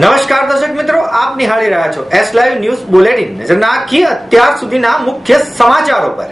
નમસ્કાર દર્શક મિત્રો, આપ નિહાળી રહ્યા છો એસ લાઈવ ન્યૂઝ બુલેટિન નજર નાખીએ અત્યાર સુધીના મુખ્ય સમાચારો પર.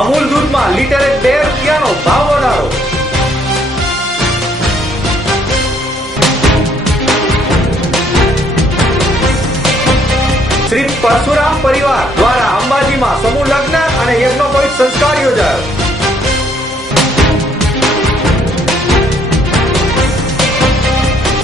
અમૂલ દૂધમાં લીટરે બે રૂપિયાનો ભાવ વધારો? શ્રી પરશુરામ પરિવાર દ્વારા અંબાજીમાં સમૂહ લગ્ન અને યજ્ઞોપવિત સંસ્કાર યોજાયો.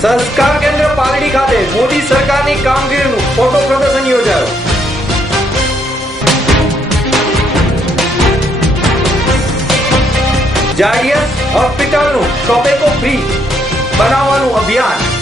સંસ્કાર કેન્દ્ર પાલડી ખાતે મોદી સરકારની કામગીરીનું ફોટો પ્રદર્શન યોજાયું. જાડિયસ હોસ્પિટલનું ટોપેકો ફ્રી બનાવવાનું અભિયાન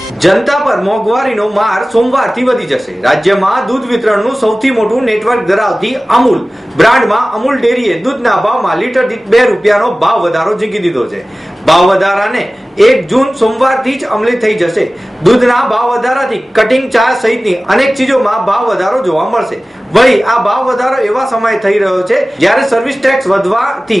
જનતા પર મોંઘવારીનો માર સોમવારથી વધી જશે. રાજ્યમાં દૂધ વિતરણનું સૌથી મોટું નેટવર્ક ધરાવતી અમૂલ. બ્રાન્ડમાં અમૂલ ડેરીએ દૂધના ભાવમાં લીટર દીઠ બે રૂપિયાનો ભાવ વધારો જીંકી દીધો છે. ભાવ વધારાને એક જૂન સોમવારથી જ અમલી થઈ જશે. દૂધના ભાવ વધારાથી કટિંગ ચા સહિતની અનેક ચીજોમાં ભાવ વધારો જોવા મળશે. વળી આ ભાવ વધારો એવા સમયે થઈ રહ્યો છે જ્યારે સર્વિસ ટેક્સ વધવાથી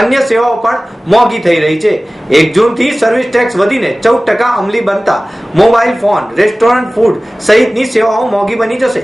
અન્ય સેવાઓ પણ મોંઘી થઈ રહી છે. એક જૂનથી સર્વિસ ટેક્સ વધીને ચૌદ ટકા અમલી બનતા મોબાઈલ, ફોન રેસ્ટોરન્ટ ફૂડ સહિતની સેવાઓ મોંઘી બની જશે.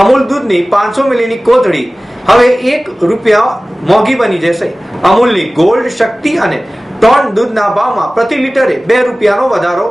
અમૂલ દૂધની પાંચસો મિલીની કોથળી હવે એક રૂપિયા મોંઘી બની જશે. અમૂલની ગોલ્ડ શક્તિ અને ટોન દૂધના ભાવમાં પ્રતિ લીટરે બે રૂપિયાનો વધારો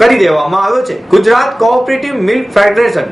કરી દેવામાં આવ્યો છે. ગુજરાત કોઓપરેટિવ મિલ્ક ફેડરેશન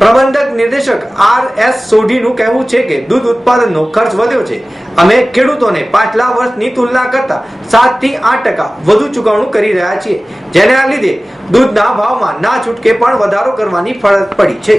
પ્રબંધક નિર્દેશક આર એસ સોઢીનું કહેવું છે કે દૂધ ઉત્પાદનનો ખર્ચ વધ્યો છે. અમે ખેડૂતોને પાછલા વર્ષની તુલના કરતા સાતથી આઠ ટકા વધુ ચુકવણું કરી રહ્યા છીએ. જેના લીધે દૂધના ભાવમાં ના છૂટકે પણ વધારો કરવાની ફરજ પડી છે.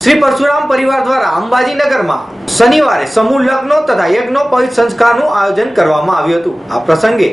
શ્રી પરશુરામ પરિવાર દ્વારા અંબાજી નગરમાં શનિવારે સમૂહ લગ્નો તથા યજ્ઞોપવિત સંસ્કારનું આયોજન કરવામાં આવ્યું હતું. આ પ્રસંગે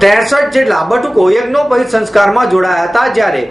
ત્રેસઠ જેટલા બટુકો યજ્ઞોપવિત સંસ્કારમાં જોડાયા હતા. જ્યારે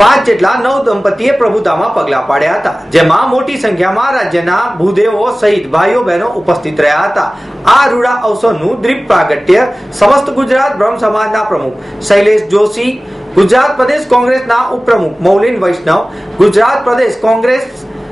પાંચ જેટલા નવ દંપતીએ પ્રભુતામાં પગલા પાડ્યા હતા, જેમાં મોટી સંખ્યામાં રાજ્યના ભૂદેવો સહિત ભાઈઓ બહેનો ઉપસ્થિત રહ્યા હતા. આ રૂડા અવસરનું દ્રીપ પ્રાગટ્ય સમસ્ત ગુજરાત બ્રહ્મ સમાજના પ્રમુખ શૈલેષ જોશી, ગુજરાત પ્રદેશ કોંગ્રેસના ઉપપ્રમુખ મૌલિન વૈષ્ણવ, ગુજરાત પ્રદેશ કોંગ્રેસ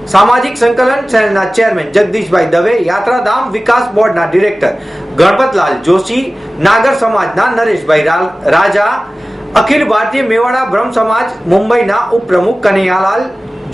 સામાજિક સંકલન સેલના ચેરમેન જગદીશભાઈ દવે, યાત્રાધામ વિકાસ બોર્ડના ડિરેક્ટર ગણપતલાલ જોશી, નાગર સમાજના નરેશભાઈ રાજા અખિલ ભારતીય મેવાડા બ્રહ્મ સમાજ મુંબઈના ઉપપ્રમુખ કનૈયાલાલ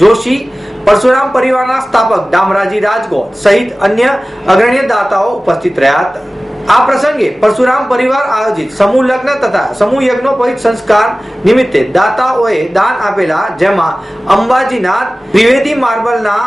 જોશી, પરશુરામ પરિવારના સ્થાપક દામરાજી રાજગોર સહિત અન્ય અગ્રણીય દાતાઓ ઉપસ્થિત રહ્યા હતા. આ પ્રસંગે પરશુરામ પરિવાર આયોજિત સમૂહ લગ્ન તથા સમૂહ યજ્ઞોપવિત સંસ્કાર નિમિત્તે દાતાઓએ દાન આપેલા, જેમાં અંબાજીના ત્રિવેદી માર્બલના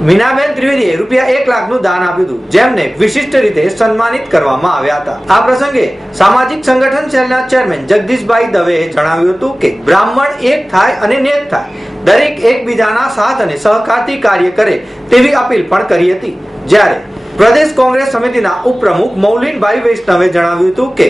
મીનાબેન ત્રિવેદીએ રૂપિયા એક લાખનું દાન આપ્યું હતું, જેમને વિશિષ્ટ રીતે સન્માનિત કરવામાં આવ્યા હતા. આ પ્રસંગે સામાજિક સંગઠન સેલના ચેરમેન જગદીશભાઈ દવેએ જણાવ્યું હતું કે, બ્રાહ્મણ એક થાય અને નેક થાય. દરેક એકબીજાના સાથ અને સહકારથી કાર્ય કરે તેવી અપીલ પણ કરી હતી. જ્યારે પ્રદેશ કોંગ્રેસ સમિતિના ઉપપ્રમુખ મૌલિનભાઈ વૈષ્ણવે જણાવ્યું હતું કે,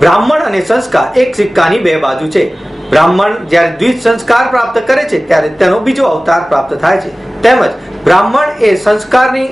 બ્રાહ્મણ અને સંસ્કાર એક સિક્કાની બે બાજુ છે. બ્રાહ્મણ જ્યારે દ્વિજ સંસ્કાર પ્રાપ્ત કરે છે, ત્યારે તેનો બીજો અવતાર પ્રાપ્ત થાય છે. તેમજ બ્રાહ્મણ એ સંસ્કારની,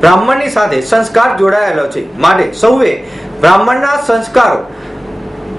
બ્રાહ્મણની સાથે સંસ્કાર જોડાયેલો છે. માટે સૌએ બ્રાહ્મણના સંસ્કારો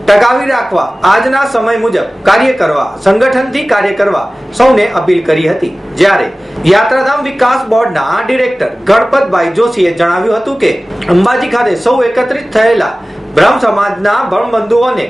ટકાવી રાખવા, આજના સમય મુજબ કાર્ય કરવા, સંગઠનથી કાર્ય કરવા સૌને અપીલ કરી હતી. જ્યારે યાત્રાધામ વિકાસ બોર્ડના ડિરેક્ટર ગણપતભાઈ જોશીએ જણાવ્યું હતું કે, અંબાજી ખાતે સૌ એકત્રિત થયેલા બ્રહ્મ સમાજના બ્રહ્મબંધુઓને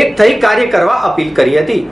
એક થઈ કાર્ય કરવા અપીલ કરી હતી.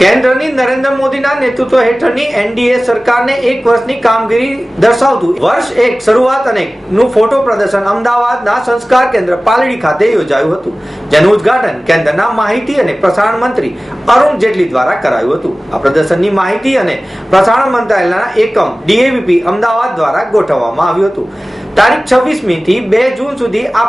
કેન્દ્રની નરેન્દ્ર મોદીના નેતૃત્વ હેઠળની એનડીએ સરકારને એક વર્ષની કામગીરી દર્શાવતું વર્ષ એક શરૂઆત અને નું ફોટો પ્રદર્શન અમદાવાદના સંસ્કાર કેન્દ્ર પાલડી ખાતે યોજાયું હતું, જેનું ઉદ્ઘાટન કેન્દ્રના માહિતી અને પ્રસારણ મંત્રી અરુણ જેટલી દ્વારા કરાયું હતું. આ પ્રદર્શનની માહિતી અને પ્રસારણ મંત્રાલયના એકમ ડીએવીપી અમદાવાદ દ્વારા ગોઠવવામાં આવ્યું હતું. તારીખ છવ્વીસમી થી બે જૂન સુધી આ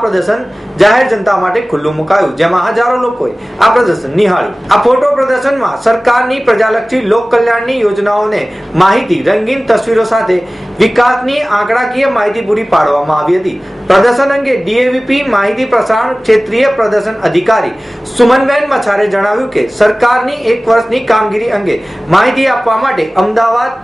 પ્રદર્શન જાહેર જનતા માટે ખુલ્લું મુકાયું, જેમાં હજારો લોકોએ આ પ્રદર્શન નિહાળ્યું. આ ફોટો પ્રદર્શનમાં સરકારની પ્રજાલક્ષી લોક કલ્યાણની યોજનાઓને માહિતી, રંગીન તસવીરો સાથે વિકાસની આંકડાકીય માહિતી પૂરી પાડવામાં આવી હતી. પ્રદર્શન અંગે ડીએવીપી માહિતી પ્રસારણ ક્ષેત્રીય પ્રદર્શન અધિકારી સુમનબેન મછારે જણાવ્યું કે સરકારની એક વર્ષની કામગીરી અંગે માહિતી આપવા માટે અમદાવાદ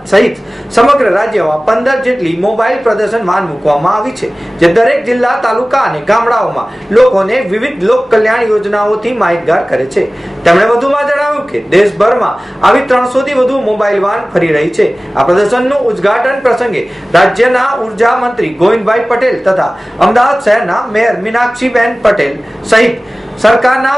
સહિત સમગ્ર રાજ્યમાં પંદર જેટલી મોબાઈલ પ્રદર્શન વાન મૂકવામાં આવી છે, જે દરેક જિલ્લા, તાલુકા અને ગામડાઓમાં લોકોને વિવિધ લોક કલ્યાણ યોજનાઓથી માહિતગાર કરે છે. તેમણે વધુમાં જણાવ્યું કે દેશભરમાં આવી ત્રણસો થી વધુ મોબાઈલ વાન ફરી રહી છે. આ પ્રદર્શનનું ઉદ્ઘાટન પ્રસંગે રાજ્યના ઊર્જા મંત્રી ગોવિંદભાઈ પટેલ તથા અમદાવાદ શહેરના મેયર મીનાક્ષીબેન પટેલ સહિત સરકારના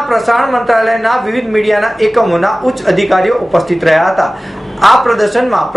પ્રસારણ મંત્રાલયના વિવિધ મીડિયાના એકમોના ઉચ્ચ અધિકારીઓ ઉપસ્થિત રહ્યા હતા. આ પ્રદર્શનમાં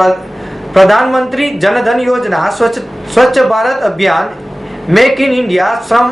પ્રધાનમંત્રી જનધન યોજના, સ્વચ્છ ભારત અભિયાન, મેક ઇન ઇન્ડિયા, શ્રમ,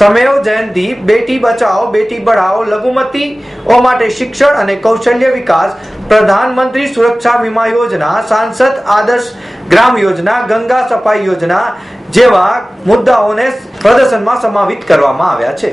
સમયો જયંતિ, બેટી બચાવો બેટી પઢાઓ લઘુમતીઓ માટે શિક્ષણ અને કૌશલ્ય વિકાસ, પ્રધાનમંત્રી સુરક્ષા વીમા યોજના, સાંસદ આદર્શ ગ્રામ યોજના, ગંગા સફાઈ યોજના જેવા મુદ્દાઓને પ્રદર્શનમાં સમાવિત કરવામાં આવ્યા છે.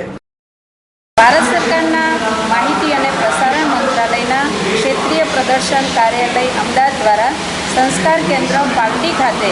ભારત સરકારના માહિતી અને પ્રસારણ મંત્રાલયના ક્ષેત્રીય પ્રદર્શન કાર્યાલય અમદાવાદ દ્વારા સંસ્કાર કેન્દ્ર પાલટી ખાતે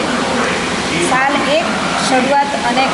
સાલ એક શરૂઆત અને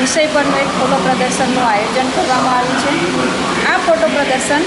વિષય પરનું એક ફોટો પ્રદર્શનનું આયોજન કરવામાં આવ્યું છે. આ ફોટો પ્રદર્શન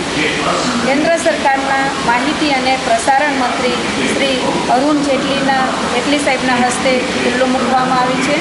કેન્દ્ર સરકારના માહિતી અને પ્રસારણ મંત્રી શ્રી અરુણ જેટલીના, જેટલી સાહેબના હસ્તે ખુલ્લું મૂકવામાં આવી છે.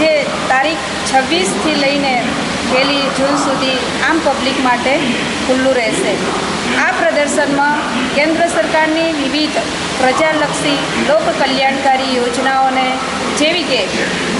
જે તારીખ છવ્વીસથી લઈને પહેલી જૂન સુધી આમ પબ્લિક માટે ખુલ્લું રહેશે. આ પ્રદર્શનમાં કેન્દ્ર સરકારની વિવિધ પ્રજાલક્ષી લોક કલ્યાણકારી યોજનાઓને જેવી કે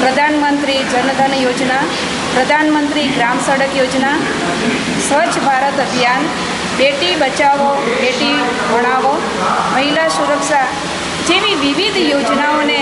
પ્રધાનમંત્રી જનધન યોજના, પ્રધાનમંત્રી ગ્રામ સડક યોજના, સ્વચ્છ ભારત અભિયાન, બેટી બચાવો, બેટી ભણાવો, મહિલા સુરક્ષા જેવી વિવિધ યોજનાઓને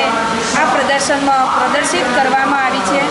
આ પ્રદર્શનમાં પ્રદર્શિત કરવામાં આવી છે.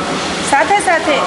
સાથે સાથે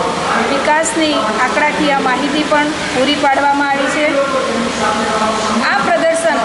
વિકાસની આંકડાકીય માહિતી પણ પૂરી પાડવામાં આવી છે આ પ્રદર્શન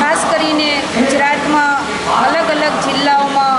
ખાસ કરીને ગુજરાતમાં અલગ અલગ જિલ્લાઓમાં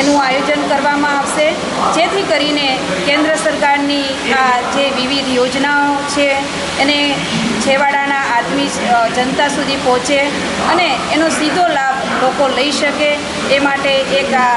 એનું આયોજન કરવામાં આવશે જેથી કરીને કેન્દ્ર સરકારની આ જે વિવિધ યોજનાઓ છે, એને છેવાડાના આદમી જનતા સુધી પહોંચે અને એનો સીધો લાભ લોકો લઈ શકે એ માટે એક આ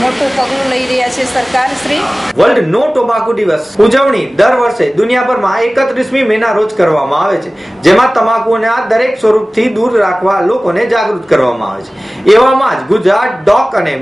મોટું પગલું લઈ રહ્યા છે સરકાર શ્રી. વર્લ્ડ નો ટોબાકુ દિવસ ઉજવણી દર વર્ષે દુનિયાભરમાં એકત્રીસમી મેના રોજ કરવામાં આવે છે, જેમાં તમાકુના દરેક સ્વરૂપથી દૂર રાખવા લોકોને જાગૃત કરવામાં આવે છે. એવામાં જ ગુજરાત ડોક અને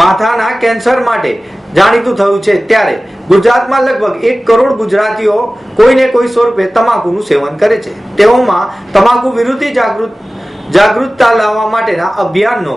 માથાના કેન્સર માટે જાણીતું થયું છે. ત્યારે ગુજરાતમાં લગભગ એક કરોડ ગુજરાતીઓ કોઈને કોઈ સ્વરૂપે તમાકુનું સેવન કરે છે. તેઓમાં તમાકુ વિરુદ્ધ જાગૃત, જાગૃતતા લાવવા માટેના અભિયાનનો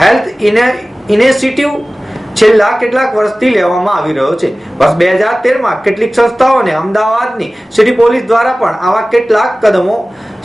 હેલ્થ ઇનિશિયેટિવ છેલ્લા કેટલાક વર્ષથી લેવામાં આવી રહ્યો છે. વર્ષ બે હજાર તેરમાં કેટલીક સંસ્થાઓને અમદાવાદની સિટી પોલીસ દ્વારા પણ આવા કેટલાક કદમો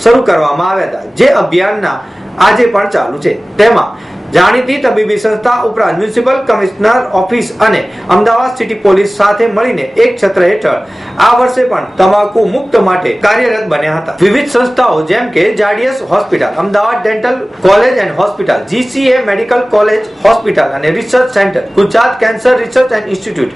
શરૂ કરવામાં આવ્યા હતા, જે અભિયાનના આજે પણ ચાલુ છે. તેમાં જાણીતી તબીબી સંસ્થા ઉપરાંત મ્યુનિસિપલ કમિશનર ઓફિસ અને અમદાવાદ સિટી પોલીસ સાથે મળીને એક છત્ર હેઠળ આ વર્ષે પણ તમાકુ મુક્ત માટે કાર્યરત બન્યા હતા. વિવિધ સંસ્થાઓ જેમ કે જાડીએસ hospital, Ahmedabad dental college and hospital, GCA medical college hospital અને research centre, Gujarat cancer research and institute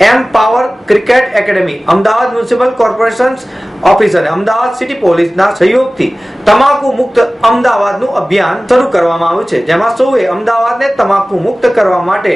M power cricket academy Ahmedabad municipal corporation office અને અમદાવાદ સિટી પોલીસના સહયોગથી તમાકુ મુક્ત અમદાવાદનું અભિયાન શરૂ કરવામાં આવ્યું છે. જેમાં સૌએ અમદાવાદને તમાકુ મુક્ત કરવા માટે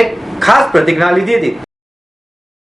એક ખાસ પ્રતિજ્ઞા લીધી હતી.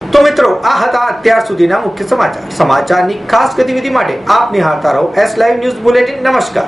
તો મિત્રો, આ હતા અત્યાર સુધીના મુખ્ય સમાચાર. સમાચારની ખાસ ગતિવિધિ માટે આપ નિહાળતા રહો એસ લાઈવ ન્યૂઝ બુલેટિન નમસ્કાર.